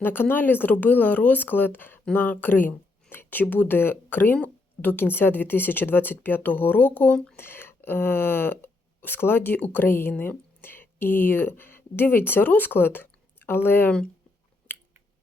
На каналі зробила розклад на Крим. Чи буде Крим до кінця 2025 року е, в складі України. І дивиться розклад, але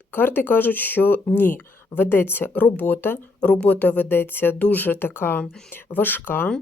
карти кажуть, що ні. Ведеться робота, робота ведеться дуже така важка,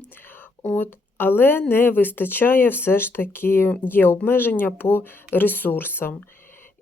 от, але не вистачає все ж таки, є обмеження по ресурсам.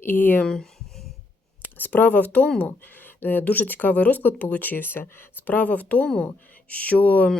І справа в тому, е, дуже цікавий розклад получився. Справа в тому, що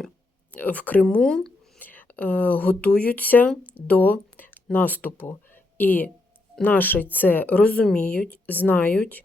в Криму е, готуються до наступу. І наші це розуміють, знають.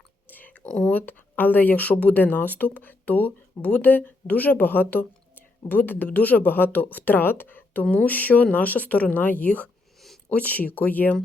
От, але якщо буде наступ, то буде дуже багато, буде дуже багато втрат, тому що наша сторона їх очікує.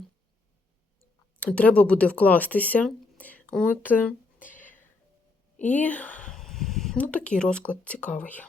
Треба буде вкластися. От, е, і ну, такий розклад цікавий.